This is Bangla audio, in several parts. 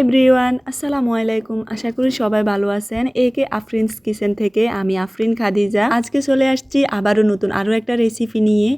এভরিওয়ান, আসসালামু আলাইকুম। আশা করি সবাই ভালো আছেন। একে আফরিনস কিচেন থেকে আমি আফরিন খাদিজা। আজকে চলে আসছি আবারও নতুন আরও একটা রেসিপি নিয়ে।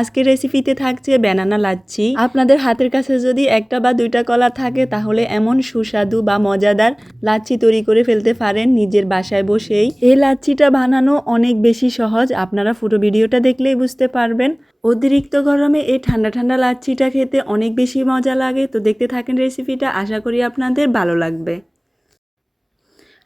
আজকে রেসিপিতে থাকছে ব্যানানা লাচ্ছি। আপনাদের হাতের কাছে যদি একটা বা দুইটা কলা থাকে, তাহলে এমন সুস্বাদু বা মজাদার লাচ্ছি তৈরি করে ফেলতে পারেন নিজের বাসায় বসেই। এই লাচ্ছিটা বানানো অনেক বেশি সহজ। আপনারা পুরো ভিডিওটা দেখলেই বুঝতে পারবেন। অতিরিক্ত গরমে এই ঠান্ডা ঠান্ডা লাচ্ছিটা খেতে অনেক বেশি মজা লাগে। তো দেখতে থাকেন রেসিপিটা, আশা করি আপনাদের ভালো লাগবে।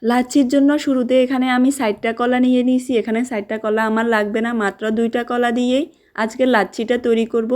লাচ্ছির জন্য শুরুতে এখানে আমি সাইডটা কলা নিয়ে নিয়েছি। এখানে সাইডটা কলা আমার লাগবে না, মাত্র দুইটা কলা দিয়েই আজকে লাচ্ছিটা তৈরি করব।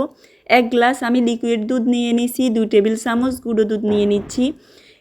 এক গ্লাস আমি লিকুইড দুধ নিয়ে নিছি দুই টেবিল চামচ গুঁড়ো দুধ নিয়ে নিচ্ছি।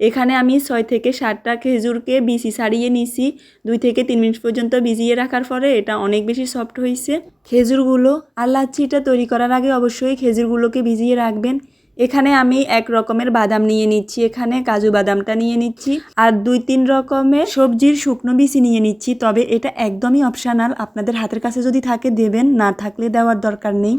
এখানে আমি ছয় থেকে সাতটা খেজুরকে বিসি সারিয়ে নিছি। দুই থেকে তিন মিনিট পর্যন্ত ভিজিয়ে রাখার পরে এটা অনেক বেশি সফট হয়েছে খেজুরগুলো আর লাচ্ছিটা তৈরি করার আগে অবশ্যই খেজুরগুলোকে ভিজিয়ে রাখবেন। এখানে আমি এক রকমের বাদাম নিয়ে নিচ্ছি, এখানে কাজু বাদামটা নিয়ে নিচ্ছি, আর দুই তিন রকমের সবজির শুকনো বিচি নিয়ে নিচ্ছি। তবে এটা একদমই অপশনাল আপনাদের হাতের কাছে যদি থাকে দেবেন, না থাকলে দেওয়ার দরকার নেই।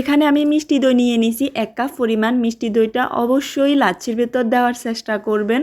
এখানে আমি মিষ্টি দই নিয়ে নিছি, এক কাপ পরিমাণ। মিষ্টি দইটা অবশ্যই লাচ্ছির ভেতর দেওয়ার চেষ্টা করবেন।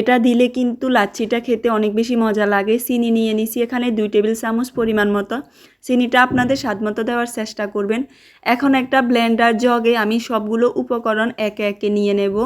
এটা দিলে কিন্তু লাচ্ছিটা খেতে অনেক বেশি মজা লাগে। চিনি নিয়ে নিছি, এখানে দুই টেবিল চামচ পরিমাণ মতো। চিনিটা আপনাদের স্বাদ মতো দেওয়ার চেষ্টা করবেন। এখন একটা ব্লেন্ডার জগে আমি সবগুলো উপকরণ একে একে নিয়ে নেব।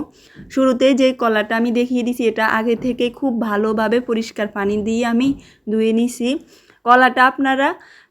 শুরুতে যে কলাটা আমি দেখিয়ে দিছি, এটা আগে থেকে খুব ভালোভাবে পরিষ্কার পানি দিয়ে আমি ধুয়ে নিছি। কলাটা আপনারা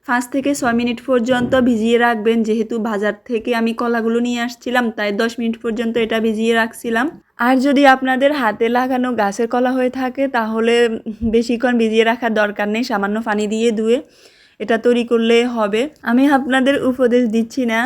পাঁচ থেকে ছয় মিনিট পর্যন্ত ভিজিয়ে রাখবেন। যেহেতু বাজার থেকে আমি কলাগুলো নিয়ে আসছিলাম, তাই দশ মিনিট পর্যন্ত এটা ভিজিয়ে রাখছিলাম। আর যদি আপনাদের হাতে লাগানো গাছের কলা হয়ে থাকে, তাহলে বেশিক্ষণ ভিজিয়ে রাখার দরকার নেই, সামান্য পানি দিয়ে ধুয়ে। এটা তৈরি করলে হবে। আমি আপনাদের উপদেশ দিচ্ছি না।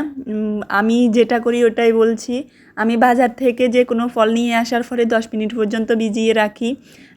আমি যেটা করি ওটাই বলছি। আমি বাজার থেকে যে কোনো ফল নিয়ে আসার পরে দশ মিনিট পর্যন্ত ভিজিয়ে রাখি।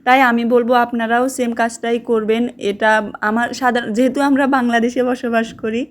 তাই আমি বলব আপনারাও সেম কাজটাই করবেন। এটা আমার সাধারণ যেহেতু আমরা বাংলাদেশে বসবাস করি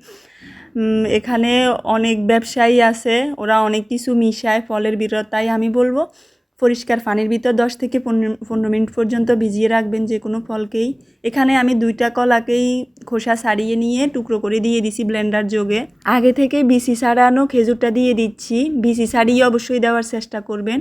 এখানে অনেক ব্যবসায়ী আছে, ওরা অনেক কিছু মিশায় ফলের ভিতর তাই আমি বলব পরিষ্কার পানির ভিতর দশ থেকে পনেরো মিনিট পর্যন্ত ভিজিয়ে রাখবেন যে কোনো ফলকেই। এখানে আমি দুইটা কলাকেই খোসা সারিয়ে নিয়ে টুকরো করে দিয়ে দিছি ব্লেন্ডার যোগে। আগে থেকে বিসি সারানো খেজুরটা দিয়ে দিচ্ছি। বিসি ছাড়িয়ে অবশ্যই দেওয়ার চেষ্টা করবেন।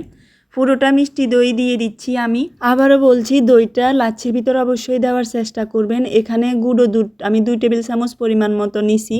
পুরোটা মিষ্টি দই দিয়ে দিচ্ছি আমি। আবারও বলছি, দইটা লাচ্ছির ভিতর অবশ্যই দেওয়ার চেষ্টা করবেন। এখানে গুঁড়ো দুধ, আমি দুই টেবিল চামচ পরিমাণ মতো নিছি।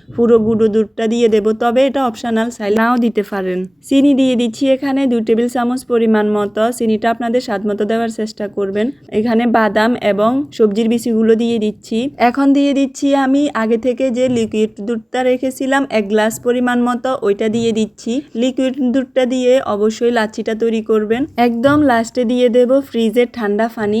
পুরো গুঁড়ো দুধটা দিয়ে দেব, তবে এটা অপশানাল চাইলে নাও দিতে পারেন। চিনি দিয়ে দিচ্ছি এখানে দুই টেবিল চামচ পরিমাণ মতো। চিনিটা আপনাদের স্বাদ মতো দেওয়ার চেষ্টা করবেন। এখানে বাদাম এবং সবজির বিচিগুলো দিয়ে দিচ্ছি। এখন দিয়ে দিচ্ছি আমি, আগে থেকে যে লিকুইড দুধটা রেখেছিলাম, এক গ্লাস পরিমাণ মতো, ওইটা দিয়ে দিচ্ছি। লিকুইড দুধটা দিয়ে অবশ্যই লাচ্ছিটা তৈরি করবেন? একদম লাস্টে দিয়ে দেব ফ্রিজের ঠান্ডা পানি।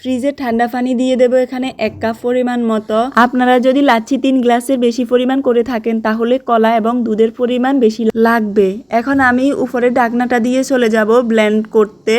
ফ্রিজের ঠান্ডা পানি দিয়ে দেব এখানে এক কাপ পরিমাণ মতো। আপনারা যদি লাচ্ছি তিন গ্লাসের বেশি পরিমাণ করে থাকেন, তাহলে কলা এবং দুধের পরিমাণ বেশি লাগবে। এখন আমি উপরে ডাকনাটা দিয়ে চলে যাব ব্লেন্ড করতে।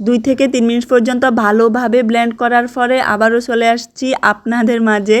দুই থেকে তিন মিনিট পর্যন্ত ভালোভাবে ব্লেন্ড করার পরে আবারও চলে আসছি আপনাদের মাঝে।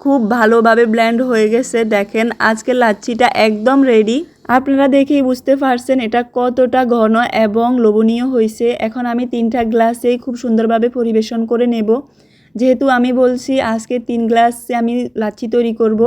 খুব ভালোভাবে ব্লেন্ড হয়ে গেছে, দেখেন। আজকে লাচ্ছিটা একদম রেডি আপনারা দেখেই বুঝতে পারছেন এটা কতটা ঘন এবং লোভনীয় হয়েছে। এখন আমি তিনটা গ্লাসেই খুব সুন্দরভাবে পরিবেশন করে নেব। যেহেতু আমি বলছি আজকে তিন গ্লাসে আমি লাচ্ছি তৈরি করব,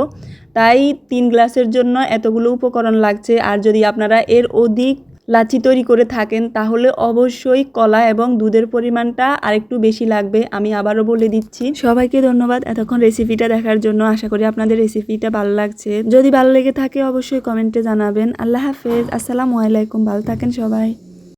তাই তিন গ্লাসের জন্য এতগুলো উপকরণ লাগছে। আর যদি আপনারা এর অধিক লাচ্ছি তৈরি করে থাকেন, তাহলে অবশ্যই কলা এবং দুধের পরিমাণটা আরেকটু বেশি লাগবে, আমি আবারও বলে দিচ্ছি। সবাইকে ধন্যবাদ এতক্ষণ রেসিপিটা দেখার জন্য, আশা করি আপনাদের রেসিপিটা ভালো লাগছে। যদি ভালো লেগে থাকে, অবশ্যই কমেন্টে জানাবেন। আল্লাহ হাফেজ, আসসালামু আলাইকুম, ভালো থাকেন সবাই।